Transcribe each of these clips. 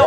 Yo.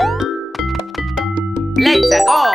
Let's go.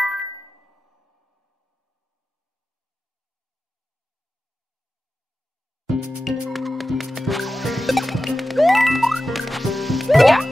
Yeah.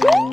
Woo!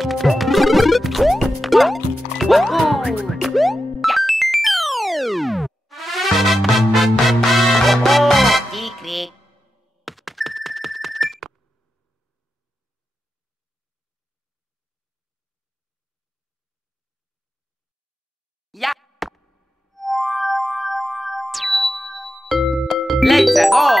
Let's go.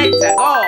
It's a goal!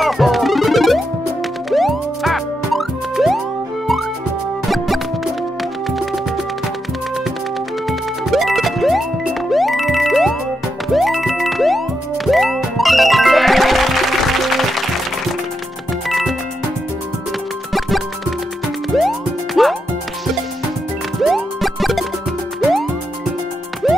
Oh, oh.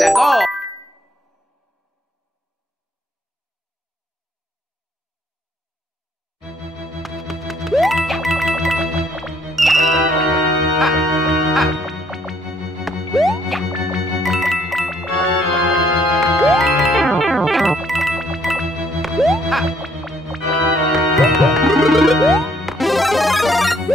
战斗。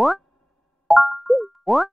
What? What?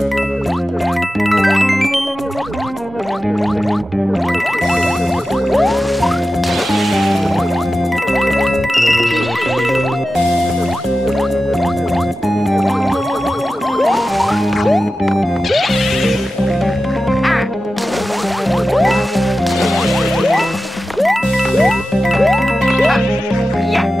Yeah!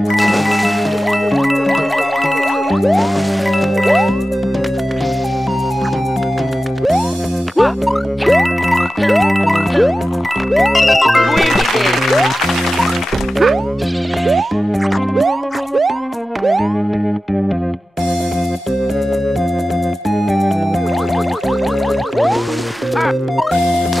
二。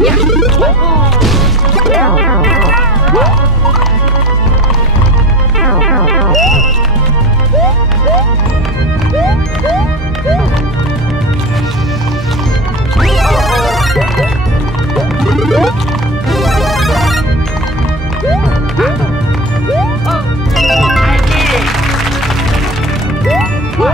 Yeah. yeah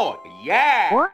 Oh, yeah! What?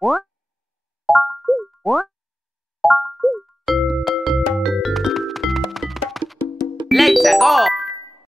What? What? Let's go!